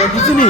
야 미순이.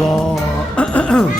와.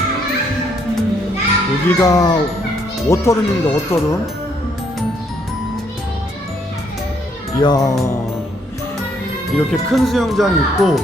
여기가 워터룸입니다 워터룸 이야. 이렇게 큰 수영장이 있고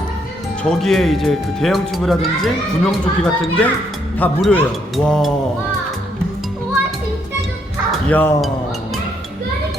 저기에 이제 그 대형 튜브라든지 구명조끼 같은 게다 무료예요. 와 우와. 이야.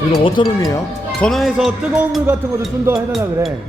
이거 워터룸이에요? 전화해서 뜨거운 물 같은 것도 좀 더 해달라 그래.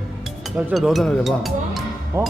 나 진짜 넣어달라 그래봐 어?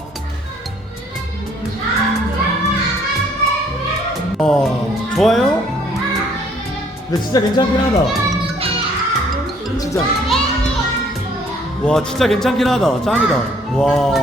어 좋아요? 근데 진짜 괜찮긴 하다 진짜 와 진짜 괜찮긴 하다 짱이다 와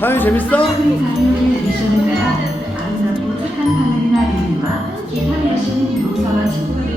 하연이 재밌어? 노사와 친구가